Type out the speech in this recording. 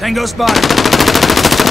Tango spotted.